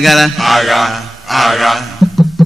gara agha agha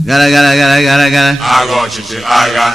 gara gara gara gara gara. Agha ọchịchị agha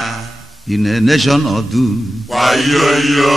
in a nation of doom. wayoyo.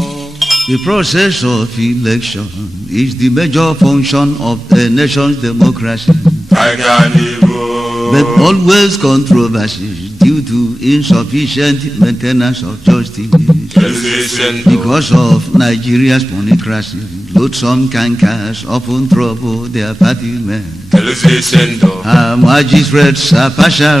The process of election is the major function of a nation's democracy, but always controversies due to insufficient maintenance of justice. ezi isi ndụ Because of Nigeria's moneycracy, loathsome cankers often trouble their party men. ezi isi ndụ Her magistrates are partial,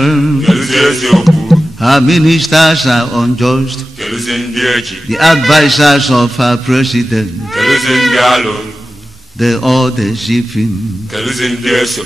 her ministers are unjust, the advisers of our president, ezi ndị alụ they all deceive him. ezi ndị eso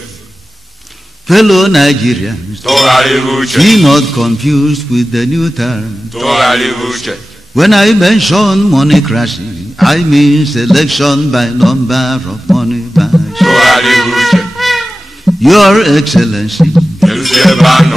Fellow Nigerians, be not confused with the new term. When I mention moneycracy, I mean selection by number of money bags. Your Excellency,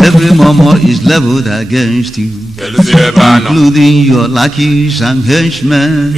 every murmur is leveled against you, including your lackeys and henchmen,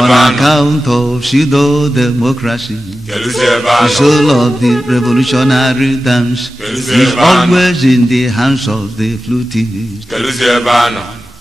on account of pseudo-democracy. The soul of the revolutionary dance is always in the hands of the flutist.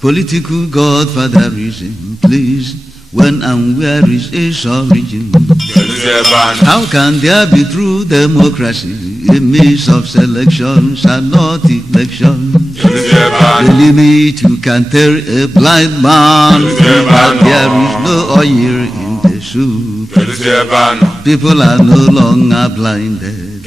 Political godfatherism, please, when and where is its origin? a How can there be true democracy in midst of selections and not a The limit you can tell a blind man that there is no oil in the soup. a People are no longer blinded,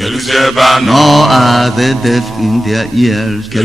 a nor are they deaf in their ears. a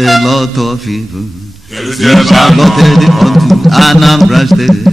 A lot of evil Which are allotted unto Anambra State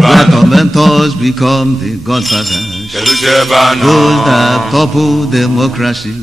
Where tormentors become the godfathers Those that topple democracy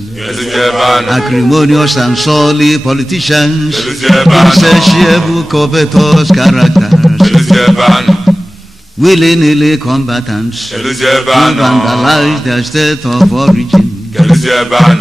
Acrimonious and surly politicians Insatiable covetous characters Willy-nilly combatants Who vandalize their state of origin.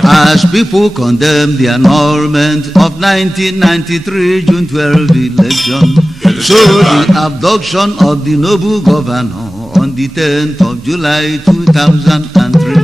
As people condemn the annulment of 1993 June 12 election, so the abduction of the noble governor on the 10th of July 2003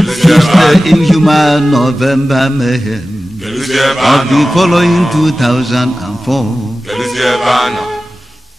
ezi is the inhuman November mayhem of the following 2004.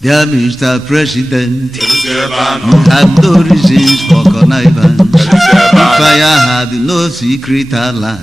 Dear Mr. President, you had no reasons for connivance. nọ fire had no secret ally.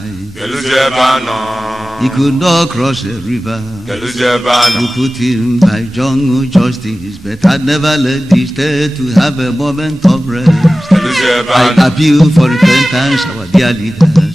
He could not cross a river. You put him by jungle justice, but I'd never let the state to have a moment of rest. I appeal for repentance, our dear leaders.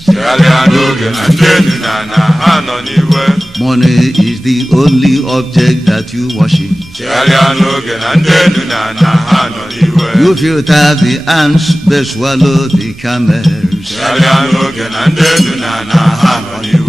Money is the only object that you worship. Sierra Leone and Benin and Anoniwe. You filter the ants, they swallow the camels.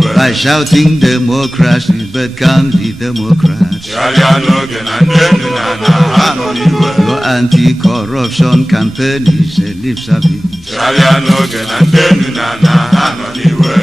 Ana ha nọ n'iwe By shouting democracy, but the Democrats. chegharịa n'oge na ndị enu na ana ha nọ n'iwe Your anti-corruption campaign is a lip service. chegharịa n'oge na ndị enu na ana ha nọ n'iwe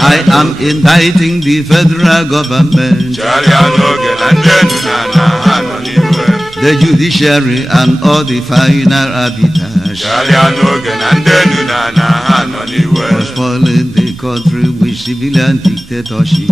I am indicting the federal government, chegharịa n'oge na ndị enu na ana ha nọ n'iwe the judiciary, and all the final arbiters chegharịa n'oge na ndị enu na ana ha nọ n'iwe for spoiling the country we should be land dictatorship.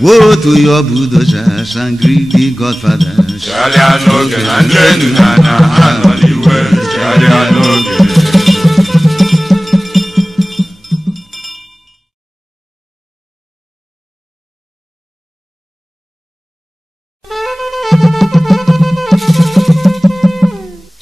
Woe to your bulldozers and greedy godfathers.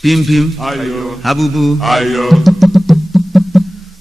Pim pim. Ayo. Habubu. Ayo.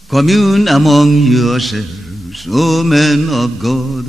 Commune among yourselves, O men of God.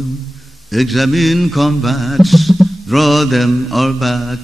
Examine combats, draw them all back.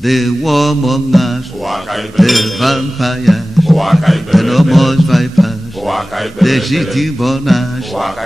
The warmongers, ụwa ka the vampires, ka ibe vipers, the city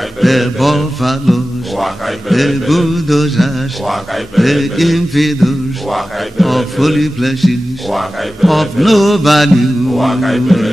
ibe the buffaloes, the bulldozers, the infidels of holy places, of no value,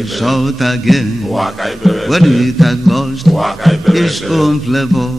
result again when it has lost its own flavor.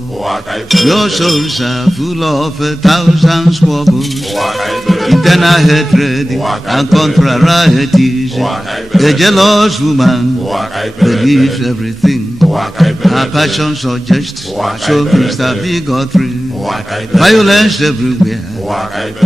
Your souls are full of a thousand squabbles, internal hatred and contrarieties. A jealous woman believes everything. Her passion suggests so Bigotry. Violence everywhere,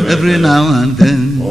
every now and then.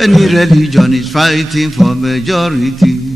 Any religion is fighting for majority.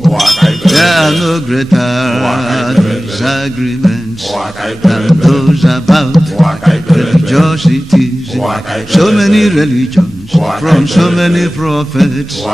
There are no greater disagreements than those about religiosities. So many religions from so many prophets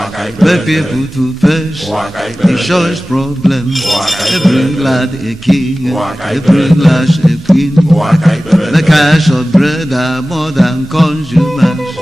make people to face the choice problem. Every lad a king, every lass a queen. The cash of bread are more than consumers.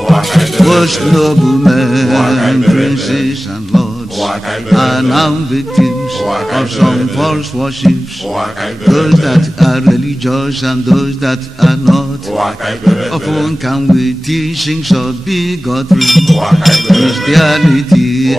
Most noblemen, princes and lords now victims of some false worships. Those that are religious and those that are not. Often come with teachings of bigotry, Christianity,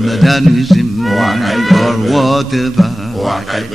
Mohammedanism, or whatever.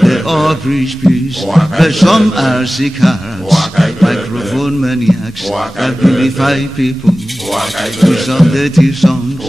They all preach peace, but some are sick hearts, microphone maniacs that vilify people with some dirty songs.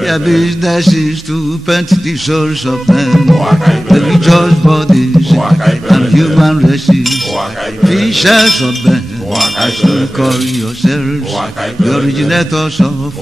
Their business is to paint the souls of men, religious bodies, and human races, fishers of men. As you call yourselves, the originators of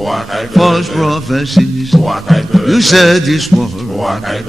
false prophecies. You said this war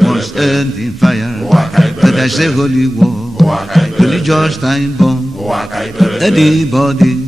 must end in fire, but I say holy war, religious time bomb. Anybody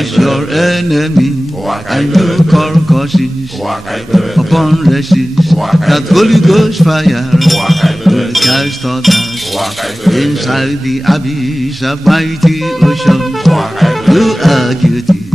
is your enemy, and you call curses upon races. That Holy Ghost fire will cast others inside the abyss of mighty oceans. You are guilty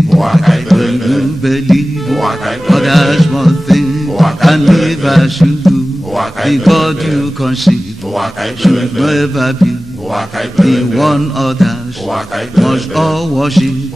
when you believe others one thing and live as you you conceive should never be the one others must all worship.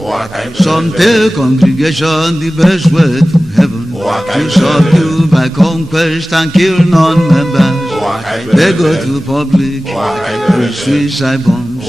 Some tell congregation the best way to heaven to subdue by conquest and kill non-members. They go to public with suicide bombs,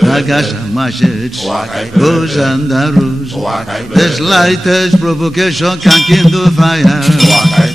daggers and machetes, bows and arrows. The slightest provocation can kindle fire.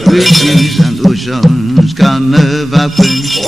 Riches and oceans can never quench.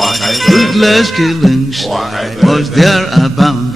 Ruthless killings must there abound.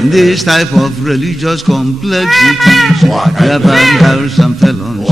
In this type of religious complexities, there are vandals and felons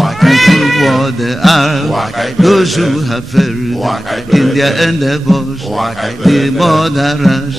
they. Those who have failed in their endeavors, the murderers,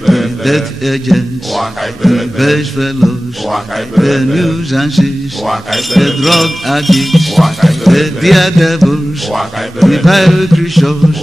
the death agents, the base fellows, the nuisances, the drug addicts, the dear devils, the vile creatures,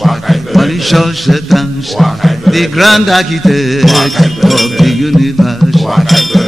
malicious satans, the grand architect of the universe,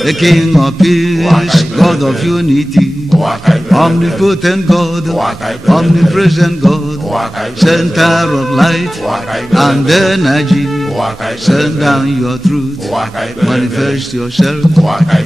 the king of peace, God of unity, omnipotent God, omnipresent God, center of light and energy. Send down your truth, manifest yourself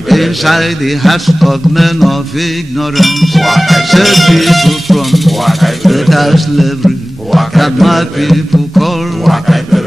inside the hearts of men of ignorance. Save people from the slavery that my people call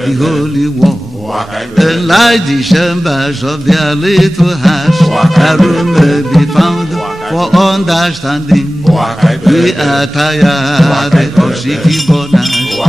the holy war. The chambers of their little hearts, that room may be found. For understanding. We are tired of city borders who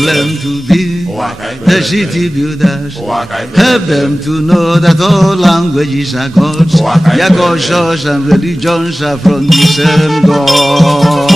claim to be. The city builders. Help them to know that all languages are gods, their cultures and religions are from the same God.